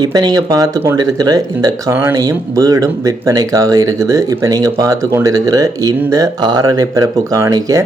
இப்போ நீங்கள் பார்த்து கொண்டிருக்கிற இந்த காணியும் வீடும் விற்பனைக்காக இருக்குது. இப்போ நீங்கள் பார்த்து கொண்டிருக்கிற இந்த ஆறரை பிறப்பு காணிக்க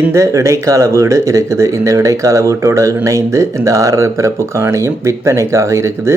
இந்த இடைக்கால வீடு இருக்குது. இந்த இடைக்கால வீட்டோட இணைந்து இந்த ஆறரை பிறப்பு காணியும் விற்பனைக்காக இருக்குது.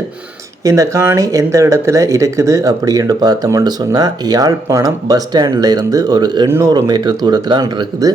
இந்த காணி எந்த இடத்துல இருக்குது அப்படின்னு பார்த்தோம்னு சொன்னால் யாழ்ப்பாணம் பஸ் ஸ்டாண்டில் இருந்து ஒரு எண்ணூறு மீட்டர் தூரத்தில் இருக்குது.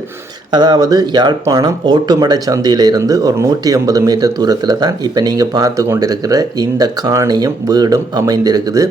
அதாவது யாழ்ப்பாணம் ஓட்டுமடை சந்தியிலிருந்து ஒரு நூற்றி ஐம்பது மீட்டர் தூரத்தில் தான் இப்போ நீங்கள் பார்த்து கொண்டிருக்கிற இந்த காணியும் வீடும் அமைந்திருக்குது.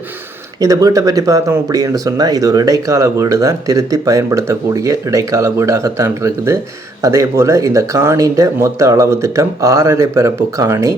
இந்த வீட்டை பற்றி பார்த்தோம் அப்படின்னு சொன்னால் இது ஒரு இடைக்கால வீடு தான். திருத்தி பயன்படுத்தக்கூடிய இடைக்கால வீடாகத்தான் இருக்குது. அதே போல் இந்த காணின்ற மொத்த அளவு திட்டம் ஆறரை பிறப்பு காணி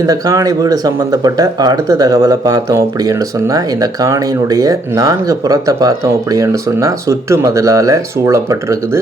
இந்த காணி வீடு சம்பந்தப்பட்ட அடுத்த தகவலை பார்த்தோம் அப்படின்னு சொன்னால் இந்த காணியினுடைய நான்கு புறத்தை பார்த்தோம் அப்படின்னு சொன்னால் சுற்று மதிலால் சூழப்பட்டிருக்குது.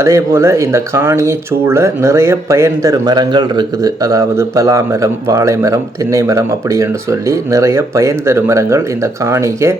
அதே போல் இந்த காணியை சூழ நிறைய பயன்தரு மரங்கள் இருக்குது. அதாவது பலா மரம் வாழை மரம் தென்னை மரம் அப்படி என்று சொல்லி நிறைய பயன்தரு மரங்கள் இந்த காணிக்கு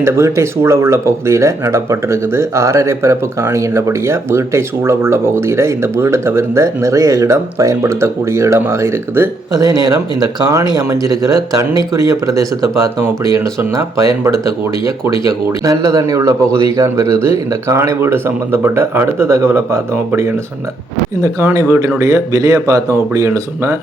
இந்த வீட்டை சூழ உள்ள பகுதியில் நடப்பட்டிருக்குது. ஆறரை பிறப்பு காணி என்றபடியாக வீட்டை சூழ உள்ள பகுதியில் இந்த வீடு தவிர்ந்த நிறைய இடம் பயன்படுத்தக்கூடிய இடமாக இருக்குது. அதே நேரம் இந்த காணி அமைஞ்சிருக்கிற தண்ணிக்குரிய பிரதேசத்தை பார்த்தோம் அப்படின்னு சொன்னால் பயன்படுத்தக்கூடிய குடிக்கக்கூடிய நல்ல தண்ணி உள்ள பகுதிக்கான் வருது. இந்த காணி வீடு சம்பந்தப்பட்ட அடுத்த தகவலை பார்த்தோம் அப்படின்னு சொன்னார். இந்த காணி வீட்டினுடைய விலையை பார்த்தோம் அப்படின்னு சொன்னால்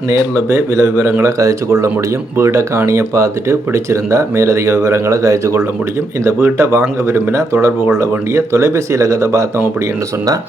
நேரில் போய் விலை விவரங்களை கதைச்சு கொள்ள முடியும். வீட்டை காணியை பார்த்துட்டு பிடிச்சிருந்தா மேலதிக விவரங்களை கதைச்சு கொள்ள முடியும். இந்த வீட்டை வாங்க விரும்பினா தொடர்பு கொள்ள வேண்டிய தொலைபேசி இலக்கத்தை பார்த்தோம் அப்படின்னு சொன்னால்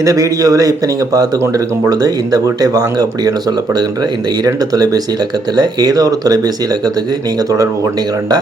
இந்த வீடியோவில் இப்போ நீங்கள் பார்த்து கொண்டிருக்கும் பொழுது இந்த வீட்டை வாங்க அப்படின்னு சொல்லப்படுகின்ற இந்த இரண்டு தொலைபேசி இலக்கத்தில் ஏதோ ஒரு தொலைபேசி இலக்கத்துக்கு நீங்கள் தொடர்பு கொண்டீங்கன்னா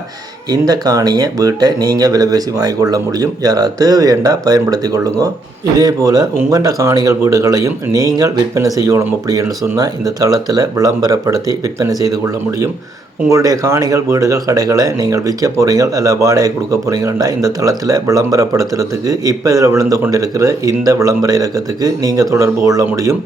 இந்த காணியை வீட்டை நீங்கள் விலைபேசி வாங்கிக்கொள்ள முடியும். யாராவது தேவையண்டா பயன்படுத்தி கொள்ளுங்க. இதே போல் உங்கள்ட காணிகள் வீடுகளையும் நீங்கள் விற்பனை செய்யணும் அப்படின்னு சொன்னால் இந்த தளத்தில் விளம்பரப்படுத்தி விற்பனை செய்து கொள்ள முடியும். உங்களுடைய காணிகள் வீடுகள் கடைகளை நீங்கள் விற்க போகிறீங்க அல்ல வாடகை கொடுக்க போகிறீங்கன்னா இந்த தளத்தில் விளம்பரப்படுத்துறதுக்கு இப்போ இதில் விழுந்து கொண்டிருக்கிற இந்த விளம்பர இலக்கத்துக்கு நீங்கள் தொடர்பு கொள்ள முடியும்.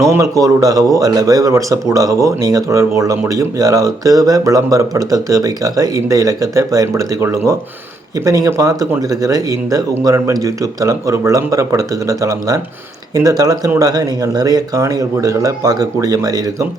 நோமல் கோலூடாகவோ அல்ல வைபர் வாட்ஸ்அப் ஊடாகவோ நீங்கள் தொடர்பு கொள்ள முடியும். யாராவது தேவை விளம்பரப்படுத்தல் தேவைக்காக இந்த இலக்கத்தை பயன்படுத்தி கொள்ளுங்க. இப்போ நீங்கள் பார்த்து கொண்டிருக்கிற இந்த உங்கள் நண்பன் யூடியூப் தளம் ஒரு விளம்பரப்படுத்துகிற தளம் தான் இந்த தளத்தினூடாக நீங்கள் நிறைய காணிகள் வீடுகளை பார்க்கக்கூடிய மாதிரி இருக்கும்.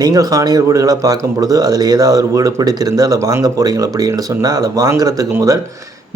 நீங்கள் காணிகள் வீடுகளை பார்க்கும் பொழுது அதில் ஏதாவது ஒரு வீடு பிடித்திருந்து அதை வாங்க போகிறீங்க அப்படின்னு சொன்னால் அதை வாங்குறதுக்கு முதல்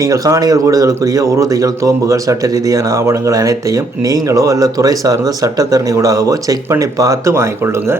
நீங்கள் காணிகள் வீடுகளுக்குரிய உறுதிகள் தோம்புகள் சட்ட ரீதியான ஆவணங்கள் அனைத்தையும் நீங்களோ அல்ல துறை சார்ந்த சட்டத்தரணி ஊடாகவோ செக் பண்ணி பார்த்து வாங்கிக்கொள்ளுங்க.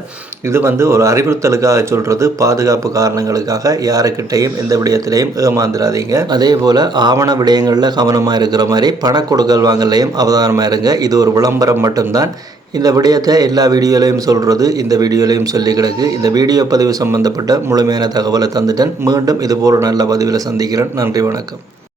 இது வந்து ஒரு அறிவுறுத்தலுக்காக சொல்கிறது பாதுகாப்பு காரணங்களுக்காக யாருக்கிட்டையும் எந்த விடயத்திலையும் ஏமாந்துடாதீங்க அதே போல் ஆவண விடயங்களில் கவனமாக இருக்கிற மாதிரி பணக்கொடுக்கல் வாங்கலையும் அவதானமாக இருங்க. இது ஒரு விளம்பரம் மட்டும்தான். இந்த விடயத்தை எல்லா வீடியோலையும் சொல்கிறது இந்த வீடியோலையும் சொல்லி கிடக்கு. இந்த வீடியோ பதிவு சம்பந்தப்பட்ட முழுமையான தகவலை தந்துட்டேன். மீண்டும் இது போல நல்ல பதிவில் சந்திக்கிறேன். நன்றி வணக்கம்.